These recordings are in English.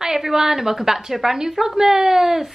Hi everyone and welcome back to a brand new Vlogmas!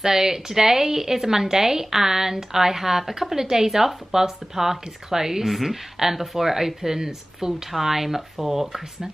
So today is a Monday and I have a couple of days off whilst the park is closed Mhm. um, before it opens full time for Christmas.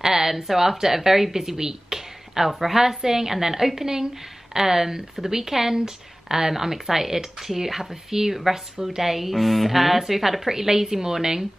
Um, so after a very busy week of rehearsing and then opening um, for the weekend, um, I'm excited to have a few restful days. Mhm. Uh, so we've had a pretty lazy morning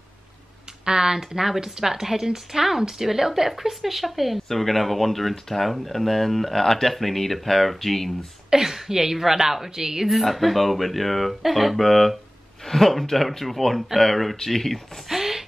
and now we're just about to head into town to do a little bit of Christmas shopping. So we're gonna have a wander into town, and then uh, I definitely need a pair of jeans yeah, you've run out of jeans. at the moment. Yeah, I'm uh, I'm down to one pair of jeans.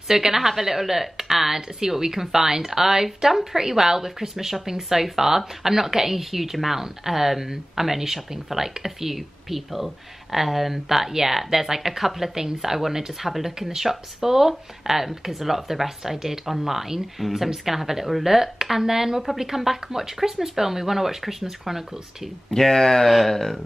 So we're gonna have a little look and see what we can find. I've done pretty well with Christmas shopping so far. I'm not getting a huge amount. Um, I'm only shopping for like a few people. Um, but yeah, there's like a couple of things that I wanna just have a look in the shops for um, because a lot of the rest I did online. So I'm just gonna have a little look and then we'll probably come back and watch a Christmas film. We wanna watch Christmas Chronicles 2. Yes.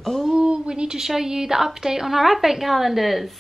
Oh, we need to show you the update on our advent calendars.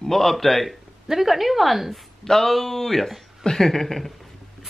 What update? Then we've got new ones. Oh yes.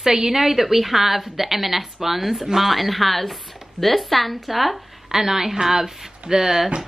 So you know that we have the M&S ones. Martyn has the Santa and I have the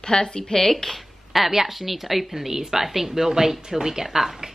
Percy Pig. Uh, we actually need to open these, but I think we'll wait till we get back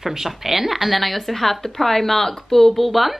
from shopping. And then I also have the Primark Bauble one.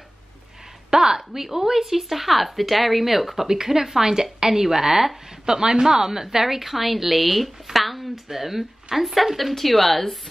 But we always used to have the dairy milk, but we couldn't find it anywhere. But my mum very kindly found them and sent them to us.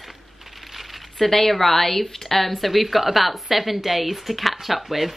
So they arrived. Um, so we've got about seven days to catch up with.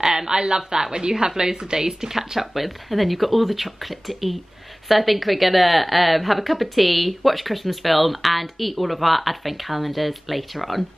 Um, I love that when you have loads of days to catch up with and then you've got all the chocolate to eat. So I think we're gonna um, have a cup of tea, watch Christmas film and eat all of our advent calendars later on.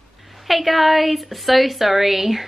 Hey guys, so sorry.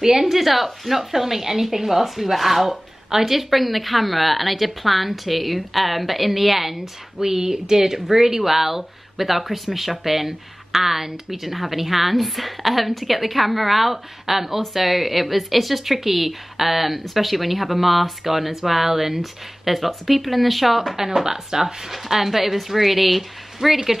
We ended up not filming anything whilst we were out. I did bring the camera and I did plan to, um, but in the end, we did really well with our Christmas shopping and we didn't have any hands um, to get the camera out. Um, also, it was it's just tricky, um, especially when you have a mask on as well and there's lots of people in the shop and all that stuff. Um, but it was really, really good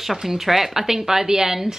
shopping trip. I think by the end,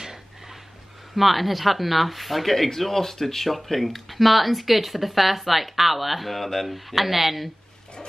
Martyn had had enough. I get exhausted shopping. Martyn's good for the first like hour No, then. yeah. and then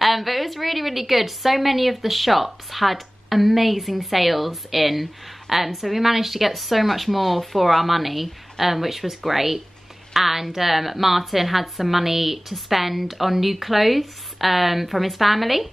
um, but it was really really good so many of the shops had amazing sales in um, so we managed to get so much more for our money um, which was great and um, Martyn had some money to spend on new clothes um, from his family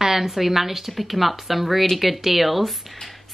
um, so we managed to pick him up some really good deals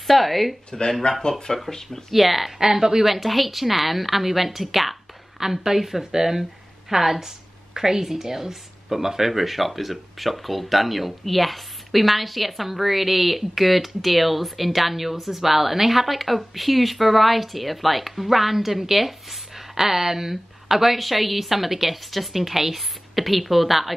so to then wrap up for Christmas. yeah, um, but we went to H&M and we went to Gap and both of them had crazy deals. But my favourite shop is a shop called Daniel. Yes, we managed to get some really good deals in Daniels as well and they had like a huge variety of like random gifts. Um, I won't show you some of the gifts just in case the people that I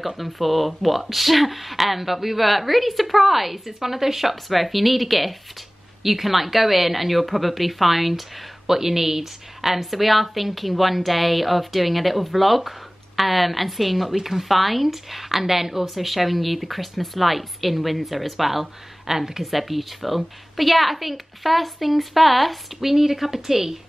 got them for watch. um, but we were really surprised. It's one of those shops where if you need a gift, you can like go in and you'll probably find what you need. Um, so we are thinking one day of doing a little vlog um, and seeing what we can find and then also showing you the Christmas lights in Windsor as well um, because they're beautiful. But yeah, I think first things first, we need a cup of tea.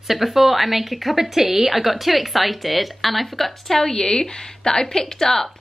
So before I make a cup of tea, I got too excited and I forgot to tell you that I picked up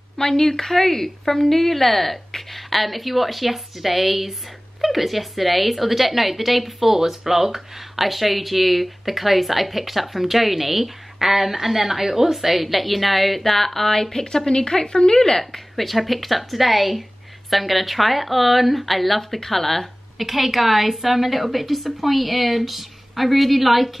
my new coat from New Look. Um, if you watched yesterday's I think it was yesterday's or the day no the day before's vlog I showed you the clothes that I picked up from Joni um, and then I also let you know that I picked up a new coat from New Look which I picked up today. So I'm gonna try it on. I love the colour. Okay guys so I'm a little bit disappointed. I really like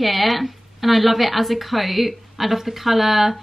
it and I love it as a coat. I love the colour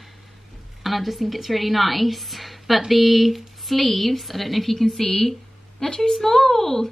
and I just think it's really nice. But the sleeves I don't know if you can see they're too small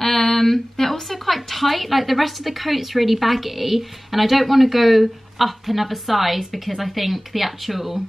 um, they're also quite tight, like the rest of the coat's really baggy and I don't want to go up another size because I think the actual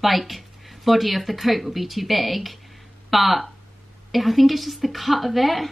like body of the coat will be too big. But I think it's just the cut of it,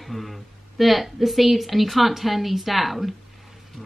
the, the sleeves and you can't turn these down.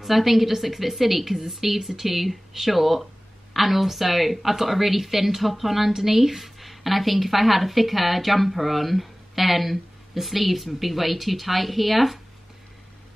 So I think it just looks a bit silly because the sleeves are too short and also I've got a really thin top on underneath And I think if I had a thicker jumper on, then the sleeves would be way too tight here.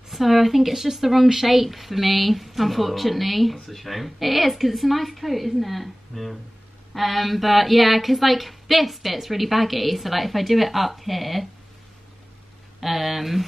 So I think it's just the wrong shape for me, unfortunately. Oh, that's a shame. It is, because it's a nice coat, isn't it? Yeah. Um, but yeah, because like this bit's really baggy, so like if I do it up here, um,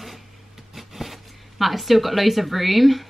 like I've still got loads of room.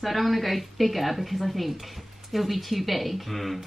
So I don't want to go bigger because I think it'll be too big. Hmm.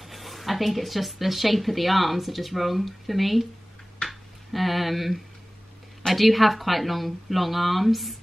I think it's just the shape of the arms are just wrong for me. Um, I do have quite long, long arms.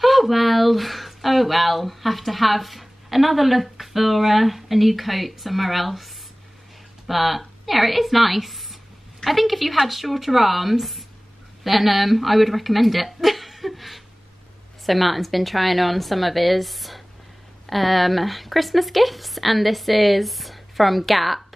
Oh well, oh well. Have to have another look for uh, a new coat somewhere else. But yeah, it is nice. I think if you had shorter arms, then um, I would recommend it. so Martyn's been trying on some of his um, Christmas gifts and this is from Gap.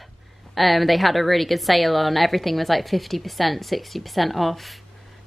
Um, they had a really good sale on, everything was like 50%, 60% off.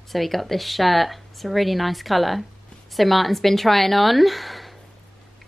So he got this shirt, it's a really nice colour. So Martyn's been trying on,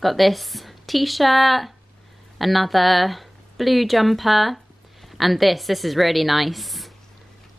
got this t-shirt, another blue jumper, and this, this is really nice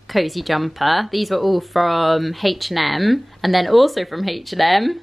cozy jumper. These were all from H&M and then also from H&M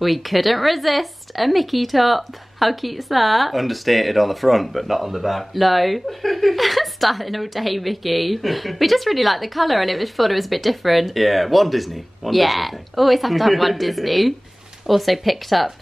we couldn't resist a Mickey top. How cute is that? Understated on the front, but not on the back. No. Styling all day Mickey. We just really liked the colour and it was thought it was a bit different. Yeah, one Disney. One Yeah, Disney always have to have one Disney. Also picked up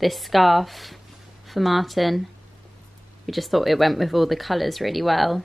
this scarf for Martyn. We just thought it went with all the colours really well.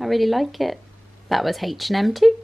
I really like it. That was H&M too.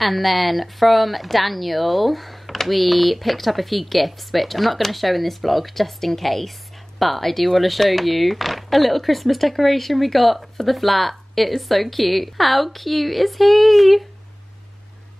And then from Daniel, we picked up a few gifts, which I'm not going to show in this vlog, just in case. But I do want to show you a little Christmas decoration we got for the flat. It is so cute. How cute is he?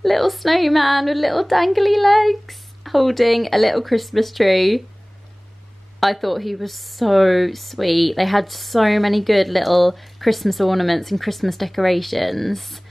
Little snowman with little dangly legs, holding a little Christmas tree. I thought he was so sweet. They had so many good little Christmas ornaments and Christmas decorations,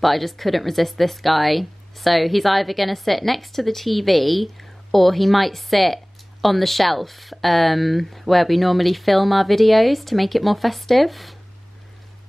but I just couldn't resist this guy. So he's either going to sit next to the TV or he might sit on the shelf um, where we normally film our videos to make it more festive.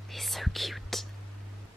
He's so cute.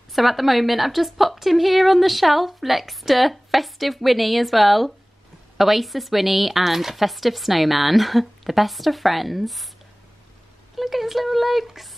So at the moment I've just popped him here on the shelf next to Festive Winnie as well. Oasis Winnie and Festive Snowman, the best of friends. Look at his little legs.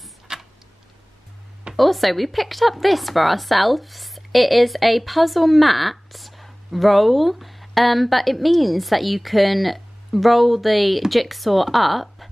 Also, we picked up this for ourselves. It is a puzzle mat roll, um, but it means that you can roll the jigsaw up,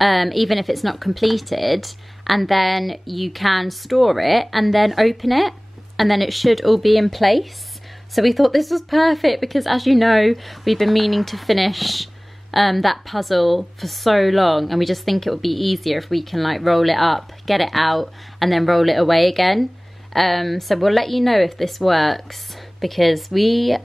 um, even if it's not completed, and then you can store it and then open it, and then it should all be in place. So we thought this was perfect because as you know, we've been meaning to finish um, that puzzle for so long and we just think it would be easier if we can like roll it up, get it out and then roll it away again. Um, so we'll let you know if this works because we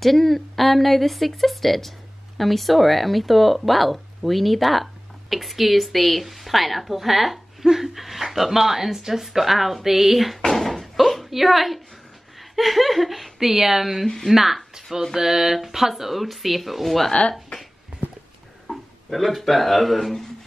didn't um, know this existed and we saw it and we thought, well, we need that. Excuse the pineapple hair, but Martyn's just got out the, oh, you're right. the um, mat for the puzzle to see if it will work. It looks better than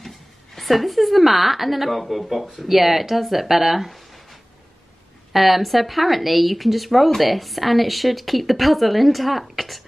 So this is the mat and then a cardboard box. Yeah, it does look better. Um, so apparently you can just roll this and it should keep the puzzle intact.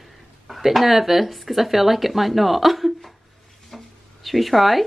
A Bit nervous because I feel like it might not. should we try?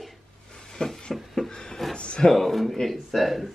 So it says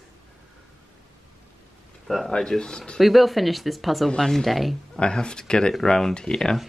that I just We will finish this puzzle one day. I have to get it round here.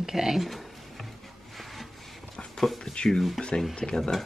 Okay. I've put the tube thing together.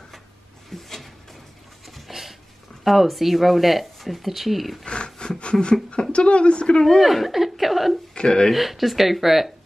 Oh, so you rolled it with the tube. I don't know if this is gonna work. Come on. okay. Just go for it.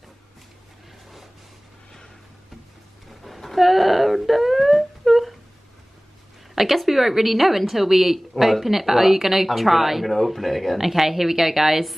Oh no. I guess we won't really know until we Well, open it, but well, are you gonna I'm try? I'm gonna open it again. Okay, here we go guys.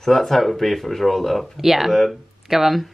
So that's how it would be if it was rolled up. Yeah. Then- Go on.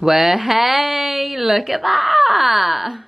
Well, hey, look at that.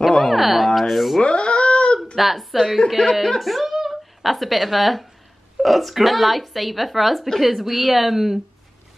oh my word! That's so good. That's a bit of a, That's great. a lifesaver for us because we, um,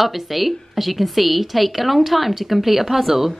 obviously, as you can see, take a long time to complete a puzzle.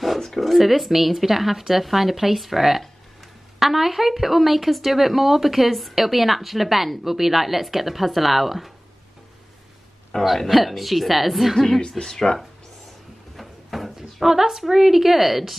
That's great. So this means we don't have to find a place for it. And I hope it will make us do it more because it'll be an actual event. We'll be like, let's get the puzzle out. Alright, and then I need She to, says. to use the straps. That's the Oh, that's really good.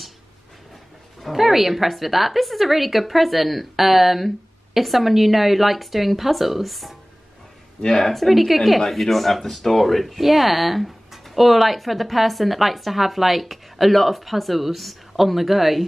Very impressed with that. This is a really good present. Um, if someone you know likes doing puzzles. Yeah, It's a really and, good and, gift. like you don't have the storage. Yeah. Or like for the person that likes to have like a lot of puzzles on the go.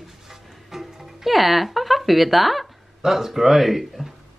Yeah, I'm happy with that. That's great.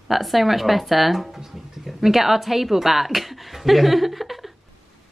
That's so much Oh. better. Just need to get We get our table back. Yeah.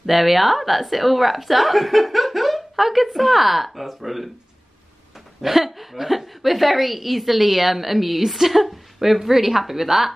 there we are. That's it all wrapped up. How good's that? That's brilliant. Yeah, right. We're very easily um, amused. We're really happy with that.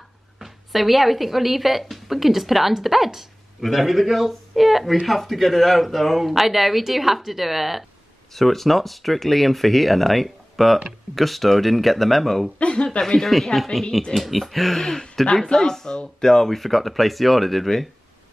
So yeah, we think we'll leave it. We can just put it under the bed. With everything else, Yeah. we have to get it out though. I know, we do have to do it. So it's not strictly in fajita night, but Gousto didn't get the memo. that we'd already have fajitas. did That we place? fault. Oh, we forgot to place the order, did we?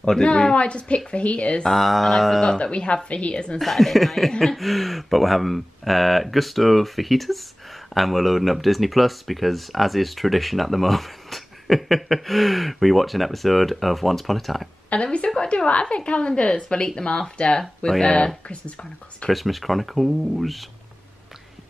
Or did no, we? I just picked fajitas. and I Ah. forgot that we have fajitas on Saturday night. but we're having uh, Gousto fajitas, and we're loading up Disney Plus because, as is tradition at the moment, we watch an episode of Once Upon a Time. and then we still got to do our advent calendars. We'll eat them after with Oh, yeah. uh, Christmas Chronicles. Christmas Chronicles.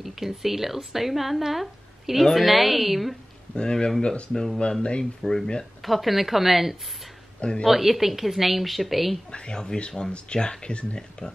You can see little snowman there. He needs Oh, a yeah. name. No, we haven't got a snowman name for him yet. Pop in the comments I think the, what you think his name should be. the obvious one's Jack, isn't it? But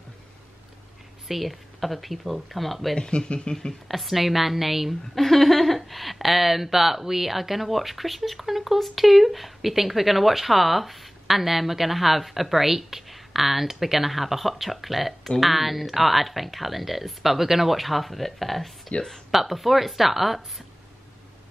See if other people come up with a snowman name. um, but we are going to watch Christmas Chronicles 2. We think we're going to watch half and then we're going to have a break and we're going to have a hot chocolate Ooh. and our advent calendars. But we're going to watch half of it first. yes, But before it starts,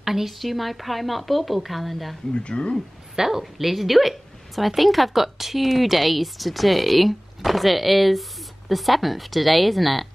I need to do my Primark Bauble calendar. we do. So let's do it. So I think I've got two days to do because it is the 7th today, isn't it?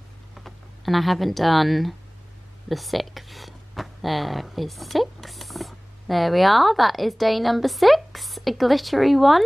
And I haven't done the 6th. There is 6. There we are. That is day number 6. A glittery one.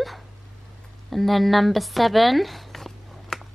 And then number 7.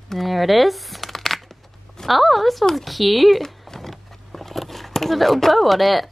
There it is. Oh, this one's cute. There's a little bow on it.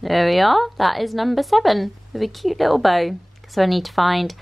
There we are. That is number seven with a cute little bow. So I need to find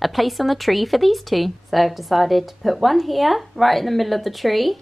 a place on the tree for these two. So I've decided to put one here, right in the middle of the tree,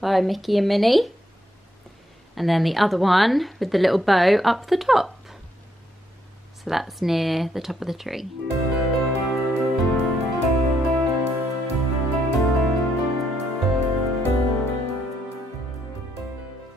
by Mickey and Minnie. And then the other one with the little bow up the top. So that's near the top of the tree.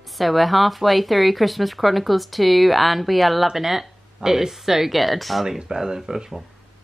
So we're halfway through Christmas Chronicles 2 and we are loving it. I It think- is so good. I think it's better than the first one.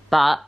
But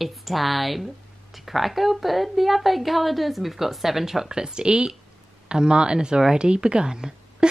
it's time to crack open the advent calendars. And we've got seven chocolates to eat, and Martyn has already begun.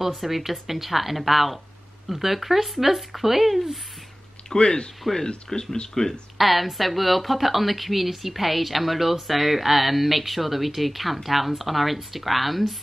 also, we've just been chatting about the Christmas quiz. Quiz, quiz, Christmas quiz. Um, so we'll pop it on the community page and we'll also um, make sure that we do countdowns on our Instagrams.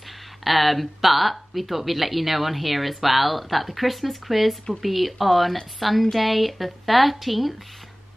Um, but we thought we'd let you know on here as well that the Christmas quiz will be on Sunday the 13th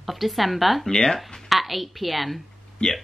of December Yeah. at 8pm Yeah.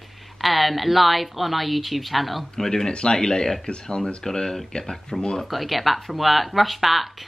um, live on our YouTube channel. We're doing it slightly later because Helena's got to get back from work. Got to get back from work, rush back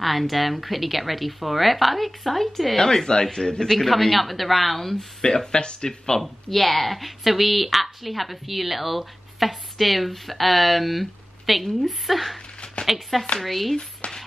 and um, quickly get ready for it. But I'm excited. I'm excited. We've It's been coming be up with the rounds. bit of festive fun. Yeah, so we actually have a few little festive um, things, accessories.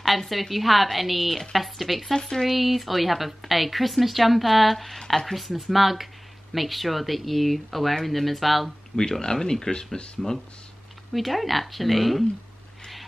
Um, so if you have any festive accessories or you have a, a Christmas jumper, a Christmas mug, make sure that you are wearing them as well. We don't have any Christmas mugs. We don't actually. Mm.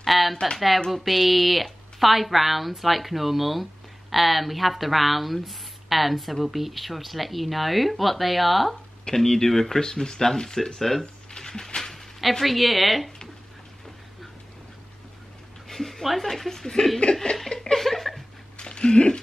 Um, but there will be five rounds like normal. Um, we have the rounds, um, so we'll be sure to let you know what they are. Can you do a Christmas dance? It says. Every year. Why is that Christmassy?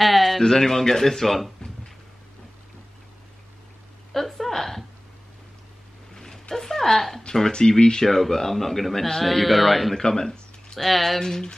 um, Does anyone get this one? what's that? What's that? It's from a TV show, but I'm not going to mention it. You've got to write Uh. in the comments. Um,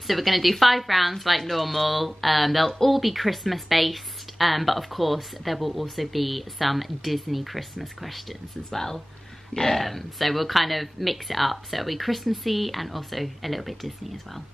so we're going to do five rounds like normal. Um, they'll all be Christmas based, um, but of course there will also be some Disney Christmas questions as well. Yeah. Um, so we'll kind of mix it up. So it'll be Christmassy and also a little bit Disney as well.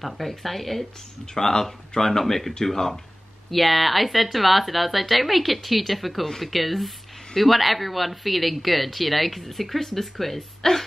But very excited. Try. I'll try and not make it too hard. Yeah, I said to Martyn, I was like, don't make it too difficult because we want everyone feeling good, you know, because it's a Christmas quiz.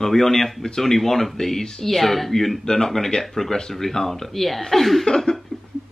Well, we only have. It's only one of these. Yeah. So you, they're not going to get progressively harder. yeah.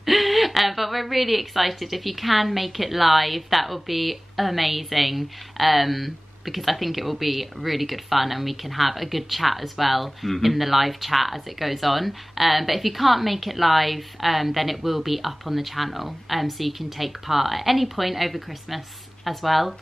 Uh, but we're really excited. If you can make it live, that would be amazing. Um, because I think it will be really good fun and we can have a good chat as well in the live chat as it goes on. Um, but if you can't make it live, um, then it will be up on the channel. Um, so you can take part at any point over Christmas as well.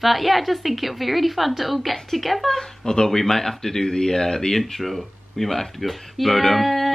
But yeah, I just think it'll be really fun to all get together. Although we might have to do the uh, the intro. We might have to go. Yeah.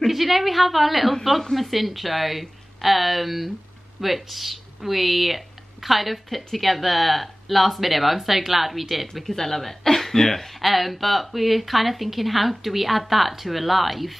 Because you know we have our little Vlogmas intro, um, which we kind of put together last minute. But I'm so glad we did because I love it. Yeah. um, but we're kind of thinking, how do we add that to a live?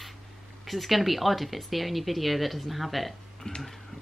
Because it's going to be odd if it's the only video that doesn't have it.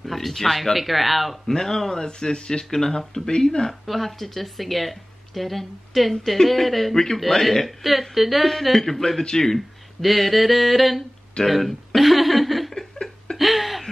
Have to try and got- figure it out. No, that's it's just gonna have to be that. We'll have to just sing it. Dun, dun, dun, dun, dun, We can play it. We can play the tune.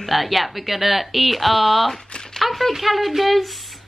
But yeah, we're gonna eat our advent calendars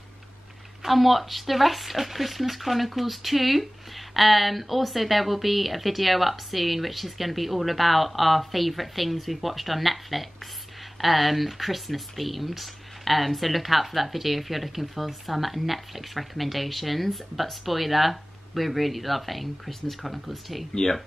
and watch the rest of Christmas Chronicles 2. Um, also, there will be a video up soon which is going to be all about our favourite things we've watched on Netflix, um, Christmas themed. Um, so look out for that video if you're looking for some Netflix recommendations. But spoiler, we're really loving Christmas Chronicles 2. Yep.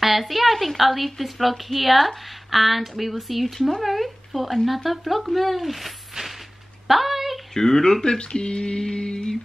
Uh, so yeah, I think I'll leave this vlog here and we will see you tomorrow for another Vlogmas. Bye! Toodle pipski.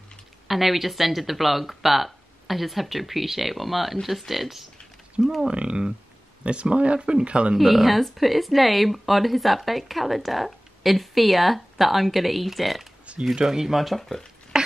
I know we just ended the vlog, but I just have to appreciate what Martyn just did. It's mine. It's my advent calendar. He has put his name on his advent calendar in fear that I'm gonna eat it. You don't eat my chocolate. Toodle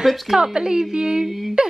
pipski. Can't believe you.